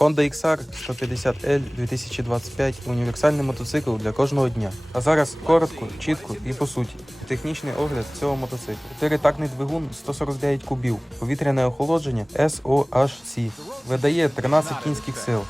Honda XR 150L 2025 універсальний мотоцикл для кожного дня. А зараз коротко, чітко і по суті. Технічний огляд цього мотоциклу. Чотиритактний двигун 149 кубів, повітряне охолодження SOHC. Видає 13 кінських сил.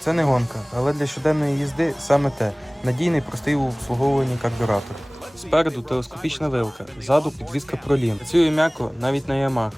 Це не гонка, але для щоденної їзди саме те. Надійний простий у обслуговуванні карбюратор. Спереду телескопічна вилка, ззаду підвізка пролін. Працює м'яко навіть на ямах.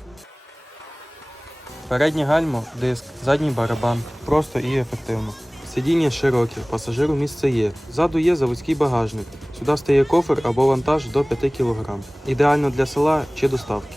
Переднє гальмо, диск, задній барабан. Просто і ефективно. Сидіння широке, пасажиру місце є. Ззаду є заводський багажник. Сюди стає кофер або вантаж до 5 кг. Ідеально для села чи доставки.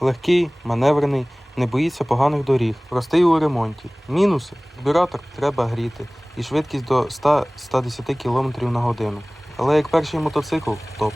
Легкий, маневрений, не боїться поганих доріг, простий у ремонті. Мінуси карбюратор треба гріти і швидкість до 100-110 км на годину. Але як перший мотоцикл топ.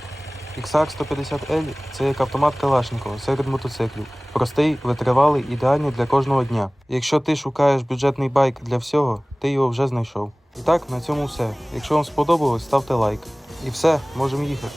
XR 150L це як автомат Калашникова серед мотоциклів. Простий, витривалий, ідеальний для кожного дня. Якщо ти шукаєш бюджетний байк для всього, ти його вже знайшов. І так, на цьому все. Якщо вам сподобалось, ставте лайк. І все, можемо їхати.